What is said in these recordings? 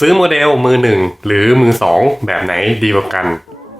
ซื้อโมเดลมือหนึ่งหรือมือสองแบบไหนดีกว่ากัน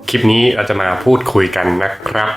คลิปนี้เราจะมาพูดคุยกันนะครับ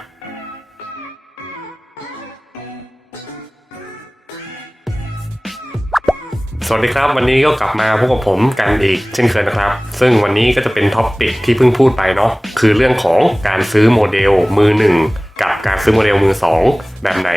สวัสดีครับ วันนี้ก็กลับมาพบกับผมกันอีกเช่นเคยนะครับ ซึ่งวันนี้ก็จะเป็นท็อปปิกที่เพิ่งพูดไปเนาะคือเรื่องของการซื้อโมเดลมือหนึ่งกับการซื้อโมเดลมือสองแบบไหน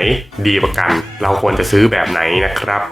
ดีกว่ากัน เราควรจะซื้อแบบไหนนะครับ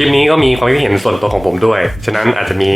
คลิปนี้ก็มีความคิดเห็นส่วนตัวของผมด้วย ฉะนั้นอาจจะมี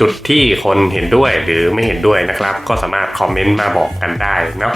จุดที่คนเห็นด้วยหรือไม่เห็นด้วยนะครับ ก็สามารถคอมเมนต์มาบอกกันได้เนาะ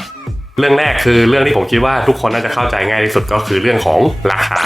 เรื่องแรกคือเรื่องที่ผมคิดว่าทุกคนน่าจะเข้าใจง่ายที่สุดก็คือเรื่องของราคา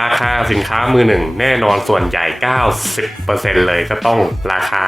ราคาสินค้ามือหนึ่งแน่นอนส่วนใหญ่ 90%เลยก็ต้องราคา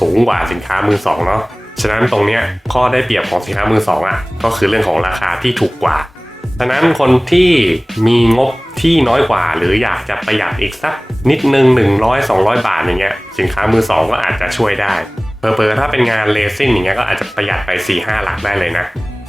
สูงกว่าสินค้ามือสองเนาะฉะนั้นตรงเนี้ยข้อได้เปรียบของสินค้ามือสองอะก็คือเรื่องของราคาที่ถูกกว่าฉะนั้นคนที่มีงบที่น้อยกว่า หรืออยากจะประหยัดอีกสัก นิดนึง100 200 บาทอย่างเงี้ยสินค้ามือสองก็อาจจะช่วยได้เพอเพอๆถ้าเป็นงานเลซิ่งอย่างเงี้ยก็อาจจะประหยัดไป 4-5 หลักได้เลยนะ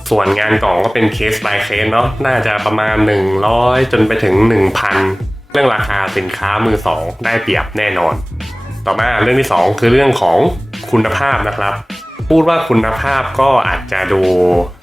ส่วนงานกล่องก็เป็นเคส by เคสเนาะน่าจะประมาณ 100 จนไปถึง 1,000 เรื่องราคาสินค้ามือสองได้เปรียบแน่นอน ต่อมาเรื่องที่ 2 คือเรื่องของคุณภาพนะครับพูดว่าคุณภาพก็อาจจะดู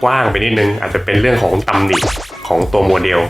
กว้างไปนิดนึง อาจจะเป็นเรื่องของตำหนิของตัวโมเดล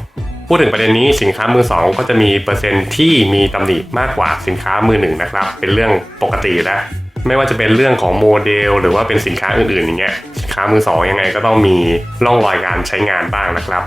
พูดถึงประเด็นนี้สินค้ามือสองก็จะมีเปอร์เซ็นต์ที่มีตำหนิมากกว่าสินค้ามือหนึ่งนะครับ เป็นเรื่องปกติแล้วไม่ว่าจะเป็นเรื่องของโมเดล หรือว่าเป็นสินค้าอื่นๆอย่างเงี้ยสินค้ามือสองยังไงก็ต้องมีร่องรอยการใช้งานบ้างนะครับ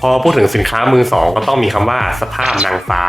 พอพูดถึงสินค้ามือสองก็ต้องมีคำว่าสภาพนางฟ้า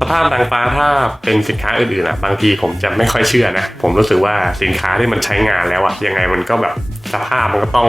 สภาพนางฟ้าถ้าเป็นสินค้าอื่นๆอะบางทีผมจะไม่ค่อยเชื่อนะ ผมรู้สึกว่าสินค้าที่มันใช้งานแล้วอะยังไงมันก็แบบ สภาพมันก็ต้อง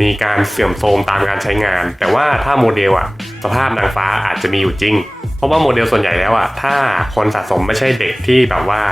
มีการเสื่อมโทรมตามการใช้งาน แต่ว่าถ้าโมเดลอะสภาพนางฟ้าอาจจะมีอยู่จริง เพราะว่าโมเดลส่วนใหญ่แล้วอะถ้าคนสะสมไม่ใช่เด็กที่แบบว่า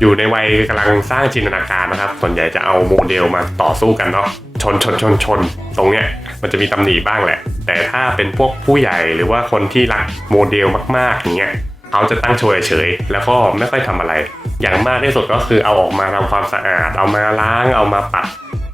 อยู่ในวัยกำลังสร้างจินตนาการนะครับ ส่วนใหญ่จะเอาโมเดลมาต่อสู้กันเนาะชนชนชนชน ตรงเนี้ยมันจะมีตำหนิบ้างแหละ แต่ถ้าเป็นพวกผู้ใหญ่หรือว่าคนที่รักโมเดลมากๆอย่างเงี้ยเขาจะตั้งโชว์เฉยแล้วก็ไม่ค่อยทำอะไร อย่างมากที่สุดก็คือเอาออกมาทำความสะอาด เอามาล้างเอามาปัด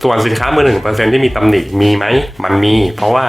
ส่วนสินค้ามือหนึ่งเปอร์เซ็นที่มีตำหนิมีไหมมันมี เพราะว่า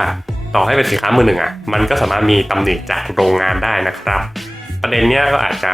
ต่อให้เป็นสินค้ามือหนึ่งอะมันก็สามารถมีตำหนิจากโรงงานได้นะครับ ประเด็นเนี้ยก็อาจจะ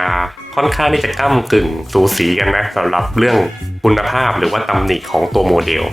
ค่อนข้างที่จะก้ากึ่งสูสีกันนะสำหรับเรื่องคุณภาพหรือว่าตำหนิของตัวโมเดล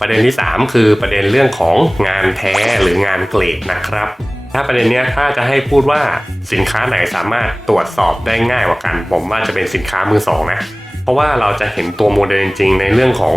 ประเด็นที่ 3 คือประเด็นเรื่องของงานแท้หรืองานเกรดนะครับ ถ้าประเด็นเนี้ยถ้าจะให้พูดว่าสินค้าไหนสามารถตรวจสอบได้ง่ายกว่ากัน ผมว่าจะเป็นสินค้ามือสองนะ เพราะว่าเราจะเห็นตัวโมเดลจริงๆในเรื่องของ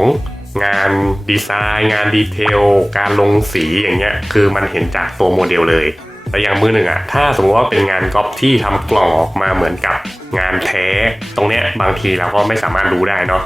งานดีไซน์งานดีเทล การลงสีอย่างเงี้ยคือมันเห็นจากตัวโมเดลเลยแต่อย่างมือหนึ่งอะถ้าสมมติว่าเป็นงานก๊อปที่ทำกล่องออกมาเหมือนกับงานแท้ ตรงเนี้ยบางทีเราก็ไม่สามารถรู้ได้เนาะ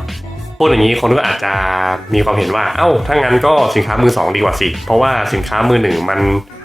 พูดอย่างนี้คนก็อาจจะมีความเห็นว่า เอ้า ถ้างั้นก็สินค้ามือสองดีกว่าสิ เพราะว่าสินค้ามือหนึ่งมัน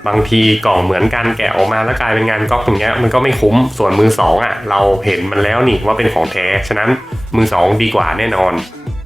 บางทีกล่องเหมือนกันแกะออกมาแล้วกลายเป็นงานก๊อปอย่างเงี้ยมันก็ไม่คุ้ม ส่วนมือสองอะเราเห็นมันแล้วนี่ว่าเป็นของแท้ ฉะนั้นมือสองดีกว่าแน่นอน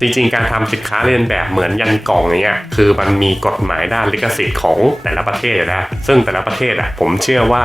จริงๆ การทำสินค้าเลียนแบบเหมือนยันกล่องอย่างเงี้ยคือมันมีกฎหมายด้านลิขสิทธิ์ของแต่ละประเทศนะ ซึ่งแต่ละประเทศอะผมเชื่อว่า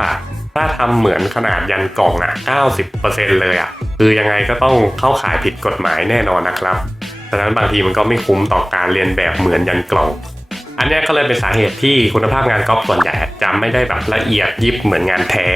ถ้าทำเหมือนขนาดยันกล่องอะ 90%เลยอะ คือยังไงก็ต้องเข้าข่ายผิดกฎหมายแน่นอนนะครับ ฉะนั้นบางทีมันก็ไม่คุ้มต่อการเรียนแบบเหมือนยันกล่อง อันนี้ก็เลยเป็นสาเหตุที่คุณภาพงานก๊อปส่วนใหญ่จะไม่ได้แบบละเอียดยิบเหมือนงานแท้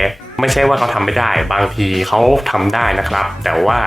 ไม่ใช่ว่าเขาทำไม่ได้ บางทีเขาทำได้นะครับ แต่ว่า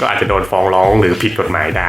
ก็อาจจะโดนฟ้องร้องหรือผิดกฎหมายได้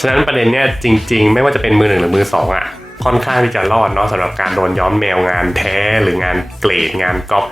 ฉะนั้นประเด็นเนี้ยจริง ๆ ไม่ว่าจะเป็นมือหนึ่งหรือมือสองอะค่อนข้างที่จะรอดเนาะสำหรับการโดนย้อมแมวงานแท้หรืองานเกรดงานก๊อป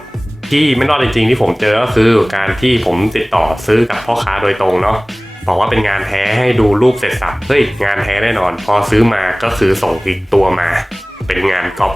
ที่ไม่รอดจริงๆที่ผมเจอก็คือการที่ผมติดต่อซื้อกับพ่อค้าโดยตรงเนาะ บอกว่าเป็นงานแท้ให้ดูรูปเสร็จสับเฮ้ยงานแท้แน่นอน พอซื้อมาก็คือส่งอีกตัวมา เป็นงานก๊อป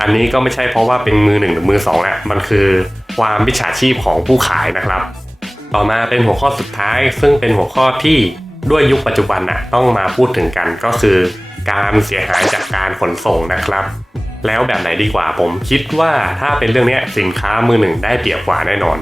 อันนี้ก็ไม่ใช่เพราะว่าเป็นมือหนึ่งหรือมือสองอะมันคือความมิจฉาชีพของผู้ขายนะครับ ต่อมาเป็นหัวข้อสุดท้าย ซึ่งเป็นหัวข้อที่ด้วยยุคปัจจุบันน่ะต้องมาพูดถึงกันก็คือ การเสียหายจากการขนส่งนะครับ แล้วแบบไหนดีกว่าผมคิดว่าถ้าเป็นเรื่องนี้สินค้ามือหนึ่งได้เปรียบกว่าแน่นอน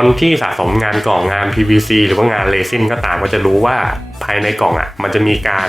คนที่สะสมงานกล่องงาน PVC หรือว่างานเลซินก็ตามก็จะรู้ว่าภายในกล่องอะ มันจะมีการ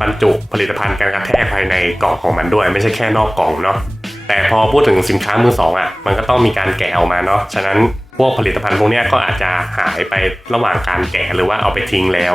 บรรจุผลิตภัณฑ์การกระแทกภายในกล่องของมันด้วย ไม่ใช่แค่นอกกล่องเนาะแต่พอพูดถึงสินค้ามือสองอะมันก็ต้องมีการแกะออกมาเนาะฉะนั้นพวกผลิตภัณฑ์พวกนี้ก็อาจจะหายไประหว่างการแกะหรือว่าเอาไปทิ้งแล้ว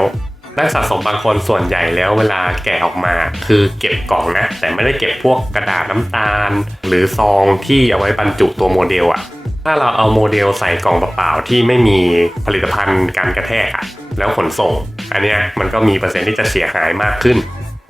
นักสะสมบางคนส่วนใหญ่แล้วเวลาแกะออกมา คือเก็บกล่องนะ แต่ไม่ได้เก็บพวกกระดาษน้ำตาล หรือซองที่เอาไว้บรรจุตัวโมเดลอะ ถ้าเราเอาโมเดลใส่กล่องเปล่าๆที่ไม่มีผลิตภัณฑ์การกระแทกอะแล้วขนส่ง อันเนี้ยมันก็มีเปอร์เซ็นต์ที่จะเสียหายมากขึ้น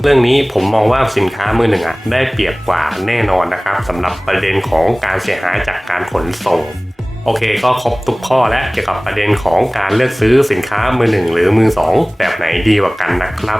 เรื่องนี้ผมมองว่าสินค้ามือหนึ่งอะได้เปรียบกว่าแน่นอนนะครับสำหรับประเด็นของการเสียหายจากการขนส่งโอเคก็ครบทุกข้อและเกี่ยวกับประเด็นของการเลือกซื้อสินค้ามือหนึ่งหรือมือสองแบบไหนดีกว่ากันนะครับ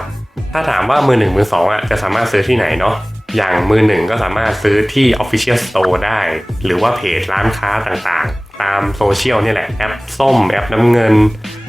ถ้าถามว่ามือหนึ่งมือสองอะจะสามารถซื้อที่ไหนเนาะ อย่างมือหนึ่งก็สามารถซื้อที่ Official Store ได้ หรือว่าเพจร้านค้าต่างๆ ตามโซเชียลนี่แหละ แอปส้มแอปน้ำเงิน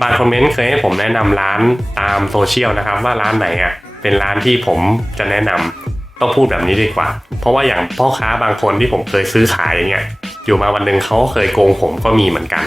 บางคอมเมนต์เคยให้ผมแนะนำร้านตามโซเชียลนะครับ ว่าร้านไหนอะเป็นร้านที่ผมจะแนะนำต้องพูดแบบนี้ดีกว่า เพราะว่าอย่างพ่อค้าบางคนที่ผมเคยซื้อขายอย่างเงี้ยอยู่มาวันหนึ่งเขาเคยโกงผมก็มีเหมือนกัน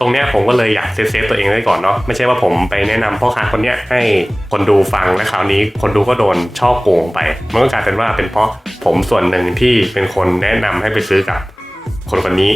ตรงเนี้ยผมก็เลยอยากเซฟเซฟตัวเองไว้ก่อนเนาะไม่ใช่ว่าผมไปแนะนำพ่อค้าคนเนี้ยให้คนดูฟังและคราวนี้คนดูก็โดนชอบโกงไป มันก็กลายเป็นว่าเป็นเพราะผมส่วนหนึ่งที่เป็นคนแนะนำให้ไปซื้อกับคนคนนี้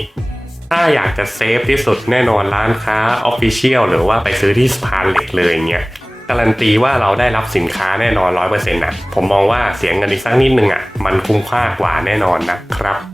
ถ้าอยากจะเซฟที่สุดแน่นอนร้านค้าออฟฟิเชียลหรือว่าไปซื้อที่สะพานเหล็กเลยอย่างเงี้ยการันตีว่าเราได้รับสินค้าแน่นอนร้อยเปอร์เซ็นต์่ะผมมองว่าเสียเงินอีกสักนิดนึงอะมันคุ้มค่ากว่าแน่นอนนะครับ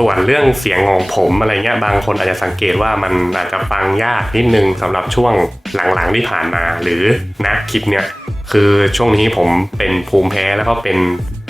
ส่วนเรื่องเสียงของผมอะไรเงี้ยบางคนอาจจะสังเกตว่ามันอาจจะฟังยากนิดนึงสำหรับช่วงหลังๆที่ผ่านมา หรือนะคลิปเนี้ยคือช่วงนี้ผมเป็นภูมิแพ้แล้วก็เป็น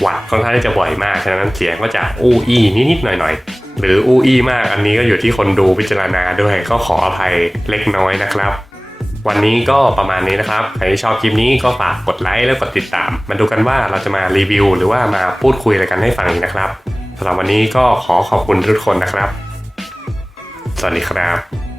หวัดค่อนข้างที่จะบ่อยมากฉะนั้นเสียงก็จะอู้อี้นิดๆหน่อยๆหรืออู้อี้มากอันนี้ก็อยู่ที่คนดูพิจารณาด้วยก็ขออภัยเล็กน้อยนะครับวันนี้ก็ประมาณนี้นะครับ ใครที่ชอบคลิปนี้ก็ฝากกดไลค์และกดติดตาม มาดูกันว่าเราจะมารีวิว หรือว่ามาพูดคุยอะไรกันให้ฟังอีกนะครับ สำหรับวันนี้ก็ขอขอบคุณทุกคนนะครับ สวัสดีครับ